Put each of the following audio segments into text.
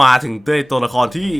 มาถึงด้วยตัวละครที่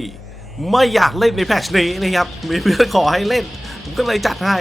ไม่อยากเล่นในแพทชนี้นะครับ มีเพื่อนขอให้เล่น ผมก็เลยจัดให้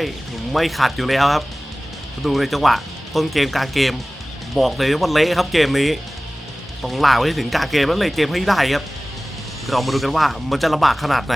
ไม่ขัดอยู่แล้วครับ ดูในจังหวะต้นเกมกลางเกม บอกเลยว่าเละครับเกมนี้ต้องลากไว้ถึงกลางเกมแล้วเลยเกมให้ได้ครับเรามาดูกันว่ามันจะลำบากขนาดไหน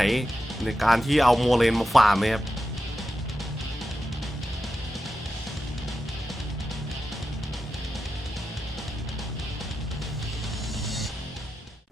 ในการที่เอาโมเลนมาฟาร์มนะครับ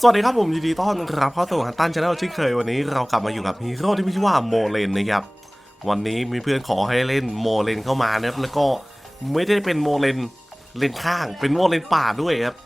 สวัสดีครับผมยินดีต้อนรับเข้าสู่ฮันตันชาแนลเช่นเคยวันนี้เรากลับมาอยู่กับฮีโร่ที่มีชื่อว่าโมเลนนะครับวันนี้มีเพื่อนขอให้เล่นโมเลนเข้ามานะครับแล้วก็ไม่ได้เป็นโมเลนเลนข้างเป็นโมเลนป่าด้วยครับ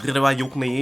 เรียกว่ายุคนี้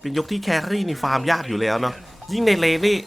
เป็นยุคที่แครี่ในฟาร์มยากอยู่แล้วเนาะยิ่งในเลนนี่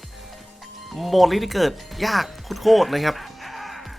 โมเลนที่เกิดยากโคตรๆนะครับ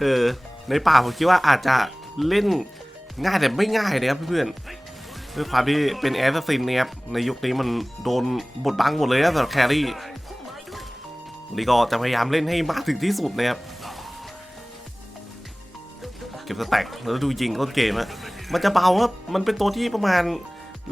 เออในป่าผมคิดว่าอาจจะเล่นง่ายแต่ไม่ง่ายนะครับเพื่อนๆ ด้วยความที่เป็นแอสซินเนี่ยครับในยุคนี้มันโดนบดบังหมดเลยนะสำหรับแครี่วันนี่ก็จะพยายามเล่นให้มากถึงที่สุดนะครับเก็บสแต็กแล้วดูยิงต้นเกมอะมันจะเบาครับมันเป็นตัวที่ประมาณ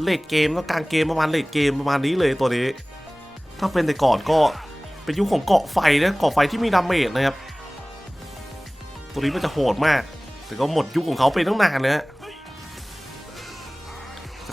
เลดเกมแล้วกลางเกมประมาณเลดเกมประมาณนี้เลยตัวนี้ ถ้าเป็นแต่ก่อนก็เป็นยุคของเกาะไฟนะเกาะไฟที่มีดาเมจนะครับ ตัวนี้มันจะโหดมาก แต่ก็หมดยุคของเขาไปตั้งนานเลยฮะ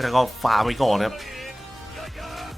แล้วก็ฟาร์มไปก่อนครับ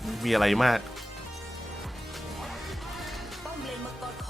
ม่มีอะไรมาก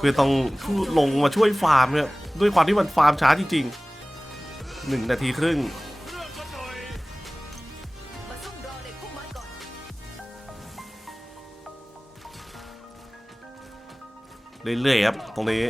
คือต้องลงมาช่วยฟาร์มเนี่ยด้วยความที่มันฟาร์มช้าจริงๆหนึ่งนาทีครึ่งเรื่อยๆครับตรงนี้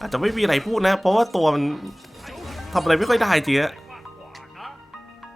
อาจจะไม่มีอะไรพูดนะ เพราะว่าตัวมันทำอะไรไม่ค่อยได้จริงอะ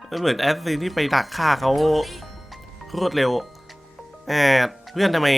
ไม่เหมือนแอสซินที่ไปดักฆ่าเขารวดเร็วแอบเพื่อนทำไม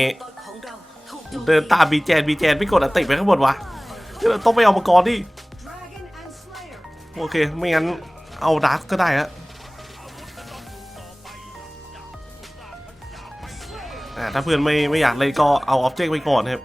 เดินตามบีแจนบีแจนไม่กดอันติไปข้างบนวะต้องไปเอามังกรณ์ดิโอเค ไม่งั้นเอาดักก็ได้ฮะถ้าเพื่อนไม่ไม่อยากเล่นก็เอาออบเจกต์ไปก่อนครับ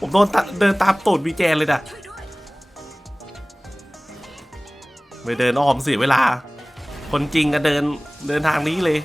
ผมโดนเดินตามตูดบีแจนเลยนะ ไม่เดินอ้อมเสียเวลา คนจริงก็เดินเดินทางนี้เลย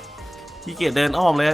ขี้เกียจเดินอ้อมเลย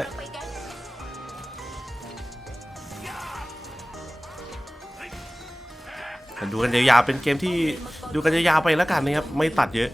ดูกันยาวๆเป็นเกมที่ดูกันยาวๆไปแล้วกันนะครับ ไม่ตัดเยอะ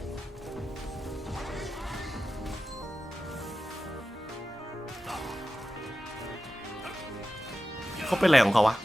เขาเป็นอะไรของเขาวะ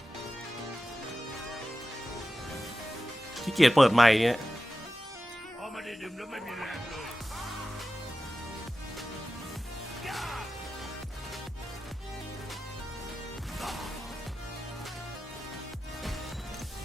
ขี้เกียจเปิดไมค์เนี่ย ดื่มแล้วไม่มีแรงเลย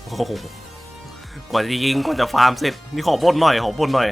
โอ้โหกว่าจะยิงกว่าจะฟาร์มเสร็จ นี่ขอบนหน่อยขอบนหน่อย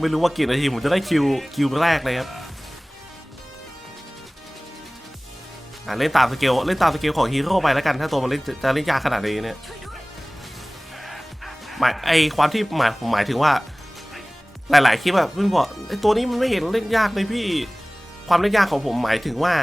ไม่รู้ว่ากี่นาทีผมจะได้คิวคิวแรกเลยครับอะเล่นตามสเกลเล่นตามสเกลของฮีโร่ไปแล้วกัน ถ้าตัวมันเล่นจะเล่นยากขนาดนี้เนี่ย หมายไอความที่หมายผมหมายถึงว่า หลาย ๆ คลิปอะเพิ่งบอกไอตัวนี้มันไม่เห็นเล่นยากเลยพี่ ความเล่นยากของผมหมายถึงว่า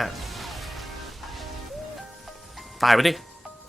ตายไปดิ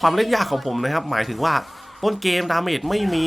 ความเล่นยากของผมนะครับ หมายถึงว่าต้นเกมดาเมจไม่มี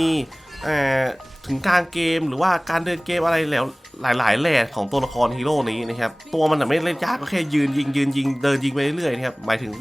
เอ่อถึงกลางเกมหรือว่าการเดินเกมอะไรแล้วหลาย ๆแหล่ของตัวละครฮีโร่นี้นะครับ ตัวมันไม่เล่นยากก็แค่ยืนยิงยืนยิงเดินยิงไปเรื่อยๆนะครับหมายถึง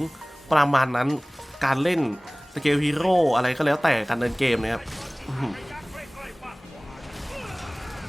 ประมาณนั้นการเล่นสเกลฮีโร่อะไรก็แล้วแต่การเดินเกมนะครับ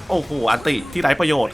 โอ้โหอันติที่ไร้ประโยชน์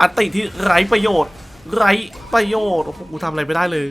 อันติที่ไร้ประโยชน์ ไร้ประโยชน์โอ้โหกูทำอะไรไม่ได้เลย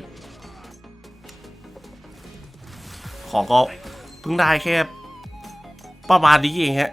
ของก็เพิ่งได้แค่ ประมาณนี้เองฮะ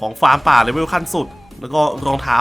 ของฟาร์มป่าเลเวลขั้นสุด แล้วก็รองเท้า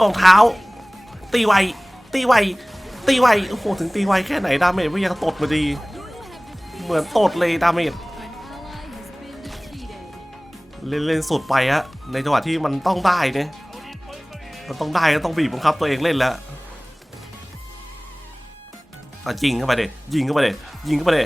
รองเท้า ตีไวตีไวตีไวโอ้โหถึงตีไวแค่ไหนดาเมจก็ยังตดมาดี มือนตดเลยดาเมจเล่นเล่นสุดไปฮะในจังหวะที่มันต้องได้เนี่ยมันต้องได้ก็ต้องบีบบังคับตัวเองเล่นแล้วอะยิงเข้าไปเด็ยิงเข้าไปเด็ยิงเข้าไปเด็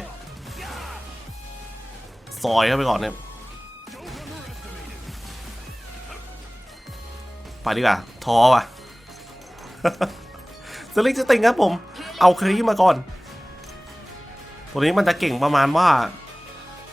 ซอยเข้าไปก่อนเนี่ยไปดีกว่าท้อว่ะสลิกจะติงครับผม เอาครีมาก่อน ตัวนี้มันจะเก่งประมาณว่า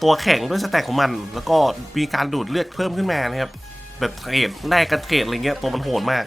ตัวแข็งด้วยสแต็กของมัน แล้วก็มีการดูดเลือดเพิ่มขึ้นมานะครับ แบบเทรดแลกกันเทรดอะไรเงี้ยตัวมันโหดมาก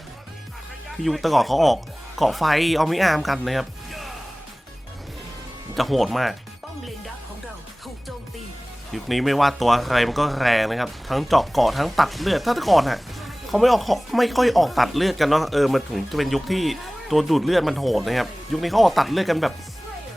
ที่ยุคตะกอนเขาออกเกาะไฟเอาม่อาร์มกันนะครับ จะโหดมากยุคนี้ไม่ว่าตัวอะไรมันก็แรงนะครับ ทั้งเจาะเกาะทั้งตัดเลือดถ้าแต่ก่อนอะเขาไม่ออกไม่ค่อยออกตัดเลือดกันเนาะเออมันถึงจะเป็นยุคที่ตัวดูดเลือดมันโหดนะครับ ยุคนี้เขาออกตัดเลือดกันแบบ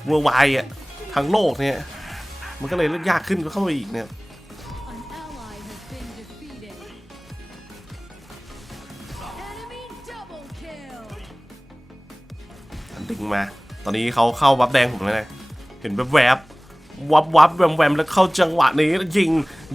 เวอร์ไวอะ ทั้งโลกเนี่ย มันก็เลยเล่นยากขึ้นเข้าไปอีกเนี่ยดึงมา ตอนนี้เขาเข้าวับแดงผมเลยนะเห็นแวบๆวับวับแวมแวมแล้วเข้าจังหวะนี้ยิง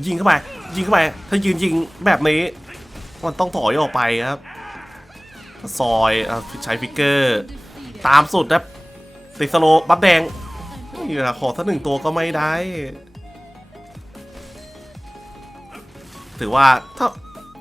ยิงเข้าไปยิงเข้าไปถ้ายืนยิงแบบนี้ มันต้องถอยออกไปครับ ซอยอใช้ฟิกเกอร์ ตามสุดนะติดสโลบัฟแดง นี่นะขอสักหนึ่งตัวก็ไม่ได้ ถือว่าถ้า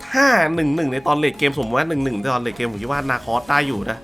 ถ้าหนึ่งหนึ่งในตอนเลดเกมสมมติว่าหนึ่งหนึ่งในตอนเลดเกมผมคิดว่านาคอสได้อยู่นะ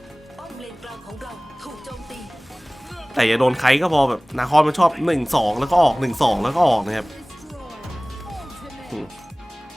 แต่อย่าโดนใครก็พอแบบนาคอสมันชอบหนึ่งสองแล้วก็ออกหนึ่งสองแล้วก็ออกนะครับ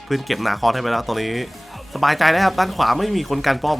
เพื่อนเก็บนาคอสให้ไปแล้วตอนนี้ สบายใจนะครับด้านขวาไม่มีคนกันป้อม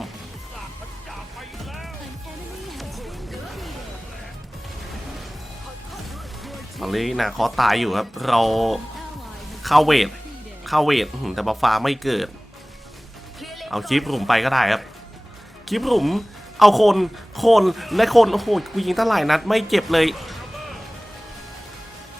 defeated. ตอนนี้นาคอตายอยู่ครับ เราเข้าเวทเข้าเวทแต่บัฟฟ้าไม่เกิด เอาคลิปหลุมไปก็ได้ครับคลิปหลุมเอาคนคนและคนโอ้โหกูยิงตั้งหลายนัดไม่เจ็บเลย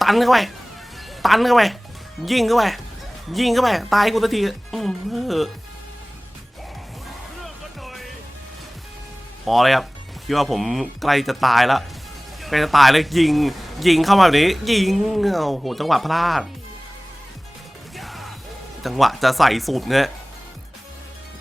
ตันเข้าไปตันเข้าไปยิงเข้าไปยิงเข้าไปตายกูทันทีอืมเออพอเลยครับคิดว่าผมใกล้จะตายแล้วใกล้จะตายเลยยิง ยิงเข้ามาแบบนี้ ยิงโอ้โหจังหวะพลาด จังหวะจะใส่สุดเนี่ย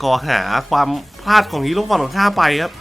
ก็หาความพลาดของฮีโร่ฝั่งตรงข้าไปครับ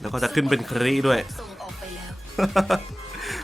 แล้วก็จะขึ้นเป็นครีด้วย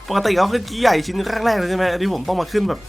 ปกติเขาขึ้นกี้ใหญ่ชิ้นแรกๆเลยใช่ไหมอันนี้ผมต้องมาขึ้นแบบ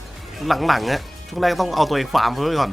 หลังๆอะช่วงแรกต้องเอาตัวเองฟาร์มเพื่อไว้ก่อน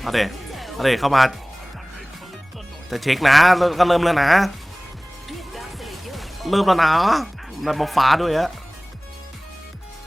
เอาเดเอาเดเข้ามา จะเช็คนะก็เริ่มแล้วนะ เริ่มแล้วนะนันมาฟ้าด้วยอะ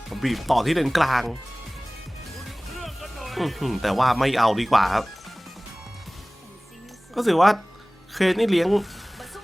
ผมบีบต่อที่เลนกลาง แต่ว่าไม่เอาดีกว่าครับ ก็ถือว่าเคสนี่เลี้ยง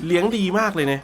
เลี้ยงดีมากเลยเนี่ย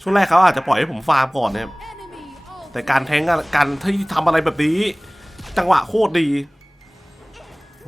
ช่วงแรกเขาอาจจะปล่อยให้ผมฟาร์มก่อนนะครับแต่การแทงการที่ทำอะไรแบบนี้ จังหวะโคตรดี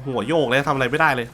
หัวโยกเลยทำอะไรไม่ได้เลย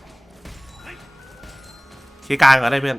เคลียร์กลางก็ได้เพื่อน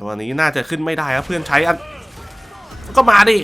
แต่วันนี้น่าจะขึ้นไม่ได้ครับเพื่อนใช้อันก็มาดิ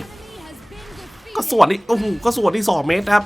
ก็ส่วนนี่โอ้โหก็ส่วนที่สองเมตรครับ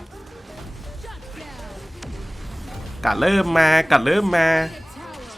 กัดเริ่มมากัดเริ่มมา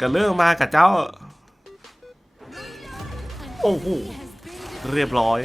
กัดเริ่มมากับเจ้า โอ้โหเรียบร้อย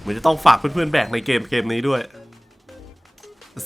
เหมือนจะต้องฝากเพื่อนๆแบกในเกมเกมนี้ด้วย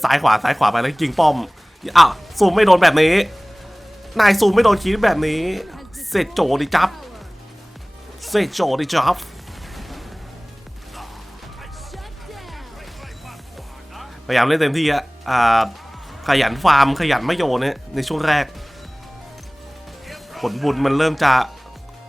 ซ้ายขวาซ้ายขวาไปแล้วยิงป้อมอ้าวซูมไม่โดนแบบนี้ นายซูมไม่โดนคีดแบบนี้ เสร็จโจดิจับ เสร็จโจดิจับ พยายามเล่นเต็มที่อะอ่าขยันฟาร์มขยันไม่โยนเนี่ยในช่วงแรก ผลบุญมันเริ่มจะ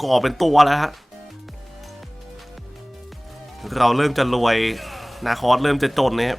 ก่อเป็นตัวแล้วฮะ เราเริ่มจะรวยนาคอสเริ่มจะจนเนี่ย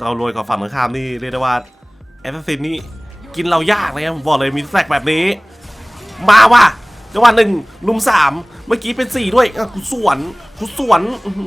เรารวยกว่าฝั่งตรงข้ามนี่เรียกได้ว่าแอสซัสซินนี่กินเรายากเลยครับผมบอกเลยมีแทรกแบบนี้ มาว่ะจังหวะหนึ่งลุมสามเมื่อกี้เป็นสี่ด้วยกูสวนกูสวน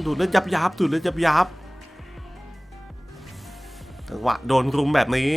ดูดเลือดยับยับดูดเลือดยับยับจังหวะโดนรุมแบบนี้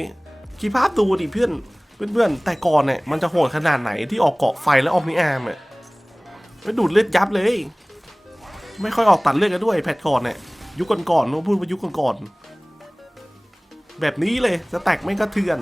คิดภาพดูดิเพื่อนเพื่อนเพื่อนๆแต่ก่อนเนี่ยมันจะโหดขนาดไหนที่ออกเกาะไฟแล้วออมนิอาร์มอะไม่ดูดเลือดยับเลย ไม่ค่อยออกตัดเลือดกันด้วยแพทก่อนเนี่ยยุคก่อนๆนู้พูดว่ายุคก่อนๆ แบบนี้เลยสแต็กไม่กระเทือน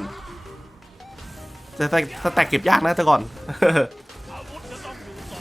สแต็กสแต็กเก็บยากนะแต่ก่อน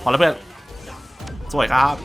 พอแล้วเพื่อนสวยครับ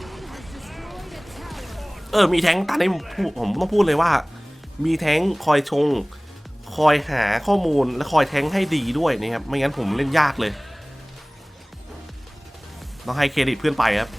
เออมีแท้งตอนนี้ผมพูดผมต้องพูดเลยว่า มีแท้งคอยชง คอยหาข้อมูลและคอยแท้งให้ดีด้วยนะครับไม่งั้นผมเล่นยากเลยต้องให้เครดิตเพื่อนไปครับ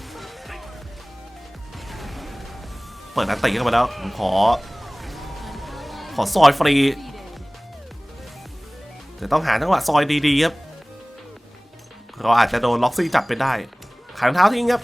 เปิดอันติเข้ามาแล้วผมขอ ขอซอยฟรีแต่ต้องหาจังหวะซอยดีๆครับ เราอาจจะโดนล็อกซี่จับไปได้ ขันเท้าทิ้งครับ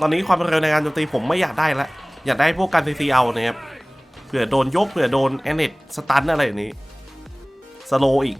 ตอนนี้ความเร็วในการโจมตีผมไม่อยากได้ละ อยากได้พวกการซีซีเอานะครับ เผื่อโดนยกเผื่อโดนแอนเนตสตันอะไรอย่างนี้ สโลอีก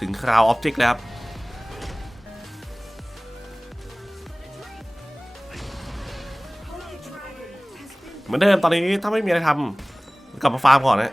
ถึงคราวออบเจกต์แล้วครับ มือนเดิมตอนนี้ถ้าไม่มีอะไรทำกลับมาฟาร์มก่อนนะ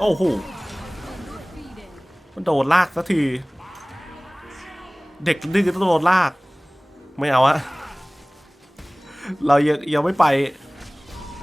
โอ้โหมันโดนลากสักที เด็กดื้อต้องโดนลาก ไม่เอาอะเรายังยังไม่ไป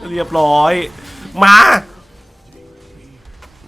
เรียบร้อย มา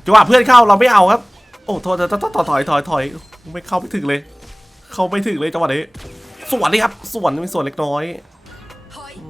จังหวะเพื่อนเข้าเราไม่เอาครับ โอ้โทษต้องถอยถอยถอยไม่เข้าไม่ถึงเลย เขาไม่ถึงเลยจังหวะนี้สวนนี่ครับสวนมีส่วนเล็กน้อยถอยอื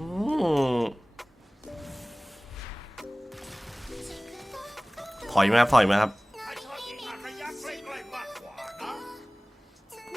มถอยมาครับถอยมาครับ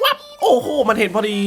วับโอ้โหมันเห็นพอดี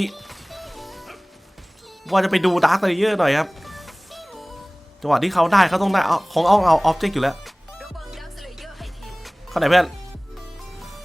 ว่าจะไปดูดาร์คเลเยอร์หน่อยครับจังหวะที่เขาได้เขาต้องได้เอาของเอาเอาออบเจกต์อยู่แล้วเลเยอร์ให้ทีมเข้าไหนเพื่อน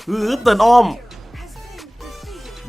อือเดินอ้อม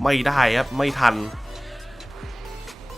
ไม่ได้ครับไม่ทัน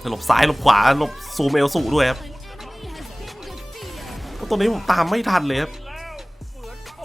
หลบซ้ายหลบขวาหลบซูมเอลสูด้วยครับตัวนี้ผมตามไม่ทันเลยครับ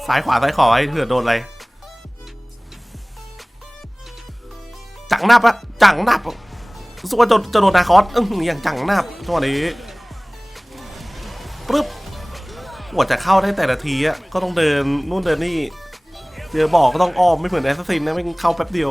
ซ้ายขวาซ้ายขวาให้เถื่อโดนอะไรจังหนับอะจังหนับรู้สึกว่าจะจะโดนนาคอสอือย่างจังหนับจังหวะนี้ปึ๊บกว่าจะเข้าได้แต่ละทีอะก็ต้องเดินนู่นเดินนี่เจอบอกก็ต้องอ้อมไม่เหมือนแอสซินนะไม่เข้าแป๊บเดียว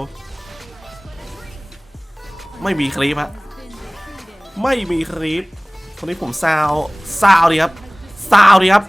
ไม่มีคลิปฮะไม่มีคลิปคนนี้ผมซาวซาวดีครับซาวดีครับ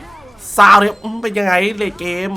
ซาวดีครับอืมเป็นยังไงเลเกม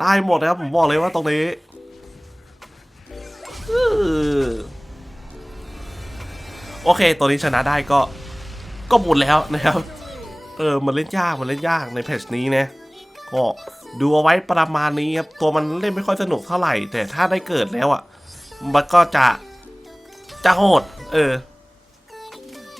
ได้หมดนะครับผมบอกเลยว่าตรงนี้โอเค ตัวนี้ชนะได้ก็ ก็บุญแล้วนะครับ เออ มันเล่นยาก มันเล่นยากในเพจนี้นะ ก็ดูเอาไว้ประมาณนี้ครับ ตัวมันเล่นไม่ค่อยสนุกเท่าไหร่ แต่ถ้าได้เกิดแล้วอะ มันก็จะ จะโหด เออ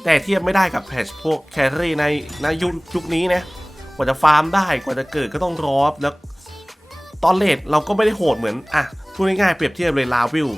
แต่เทียบไม่ได้กับแพชพวกแครี่ในในยุคยุคนี้นะ กว่าจะฟาร์มได้กว่าจะเกิดก็ต้องรอบแล้ว ตอนเลทเราก็ไม่ได้โหดเหมือน อะ พูดง่ายๆเปรียบเทียบเลยลาวิล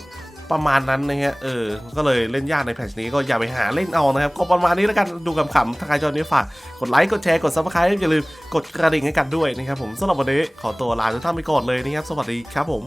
ประมาณนั้นนะฮะ เออ ก็เลยเล่นยากในแพทชนี้ก็อย่าไปหาเล่นเอานะครับ ก็ประมาณนี้แล้วกันดูขำๆถ้าใครชอบนี้ฝากกดไลค์ กดแชร์ กดซับสไครต์อย่าลืมกดกระดิ่งให้กันด้วยนะครับผมสำหรับวันนี้ขอตัวลาทุกท่านไปก่อนเลยนะครับ สวัสดีครับผม